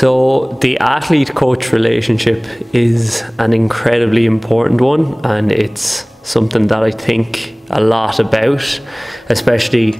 So, the athlete coach relationship is an incredibly important one, and it's something that I think a lot about, especially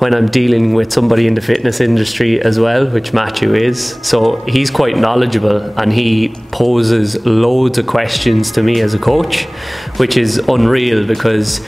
when I'm dealing with somebody in the fitness industry as well, which Matthew is. So he's quite knowledgeable and he poses loads of questions to me as a coach, which is unreal because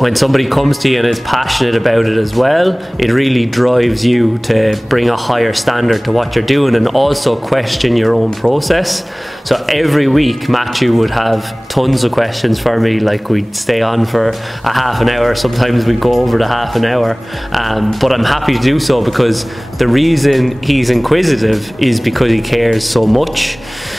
when somebody comes to you and is passionate about it as well, it really drives you to bring a higher standard to what you're doing and also question your own process. So every week, Matthew would have tons of questions for me, like we'd stay on for a half an hour, sometimes we'd go over the half an hour. Um, but I'm happy to do so because the reason he's inquisitive is because he cares so much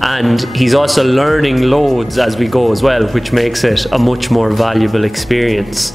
and he's also learning loads as we go as well, which makes it a much more valuable experience.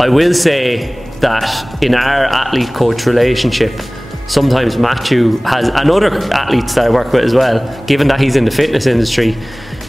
I will say that in our athlete coach relationship, sometimes Matthew has, and other athletes that I work with as well, given that he's in the fitness industry,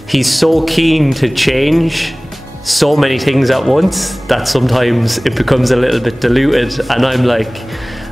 he's so keen to change so many things at once that sometimes it becomes a little bit diluted, and I'm like,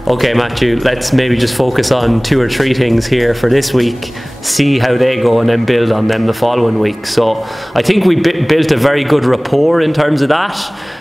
okay, Matthew, let's maybe just focus on two or three things here for this week, see how they go, and then build on them the following week. So I think we built a very good rapport in terms of that.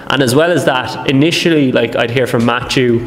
And as well as that, initially, like I'd hear from Matthew,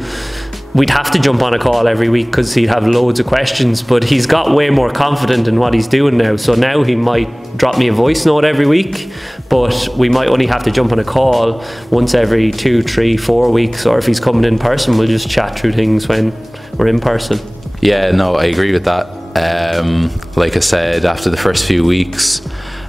we'd have to jump on a call every week because he'd have loads of questions but he's got way more confident in what he's doing now. So now he might drop me a voice note every week but we might only have to jump on a call once every two three four weeks or if he's coming in person we'll just chat through things when we're in person. Yeah no i agree with that. Um, like i said after the first few weeks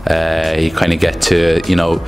uh, you kind of get to you know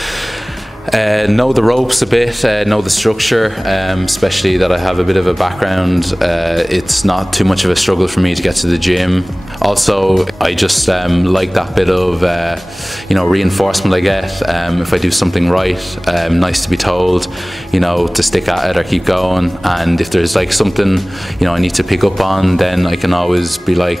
uh, know the ropes a bit, uh, know the structure, um, especially that I have a bit of a background. Uh, it's not too much of a struggle for me to get to the gym. Also, I just um, like that bit of uh, you know reinforcement I get. Um, if I do something right, um, nice to be told, you know, to stick at it or keep going. And if there's like something you know I need to pick up on, then I can always be like,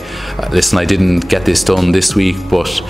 listen, I didn't get this done this week, but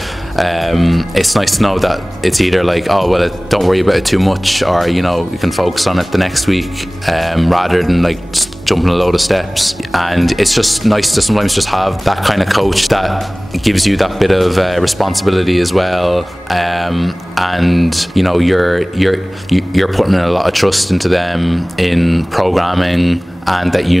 um, it's nice to know that it's either like, oh well, don't worry about it too much, or you know, you can focus on it the next week um, rather than like jumping a load of steps. And it's just nice to sometimes just have that kind of coach that gives you that bit of uh, responsibility as well. Um, and you know, you're you're you're putting a lot of trust into them in programming and that you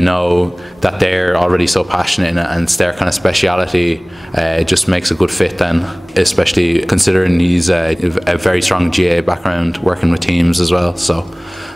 know that they're already so passionate in it and it's their kind of speciality uh, just makes a good fit then especially considering he's uh, a very strong GAA background working with teams as well. So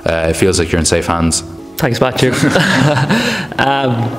uh, it feels like you're in safe hands. Thanks Matthew. Um,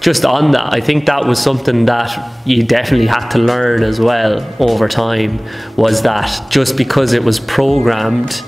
just on that, I think that was something that you definitely had to learn as well over time was that just because it was programmed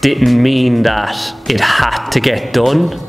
didn't mean that it had to get done.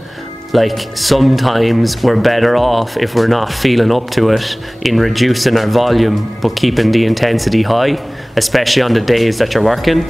Like sometimes we're better off if we're not feeling up to it in reducing our volume but keeping the intensity high, especially on the days that you're working.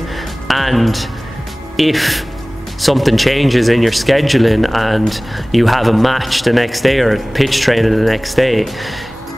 And if something changes in your scheduling and you have a match the next day or a pitch training the next day,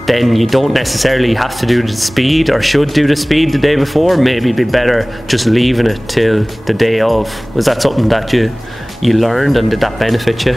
then you don't necessarily have to do the speed or should do the speed the day before. Maybe be better just leaving it till the day of. Was that something that you you learned and did that benefit you?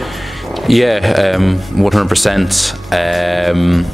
Yeah, um, 100%. Um,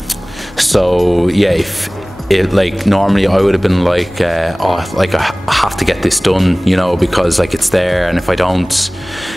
so yeah, if it like normally I would have been like uh, oh like I have to get this done you know because like it's there and if I don't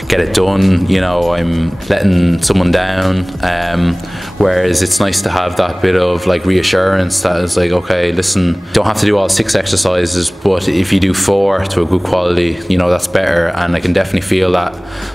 get it done you know I'm letting someone down. Um, whereas it's nice to have that bit of like reassurance that is like okay listen don't have to do all six exercises but if you do four to a good quality you know that's better. And I can definitely feel that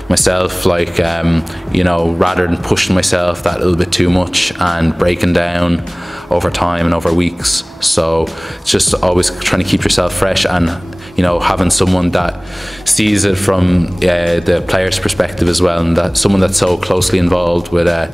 myself like um, you know rather than pushing myself that little bit too much and breaking down over time and over weeks. So it's just always trying to keep yourself fresh and you know having someone that sees it from uh, the player's perspective as well, and that someone that's so closely involved with uh,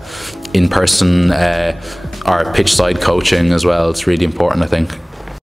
in-person uh, or pitch side coaching as well. It's really important, I think.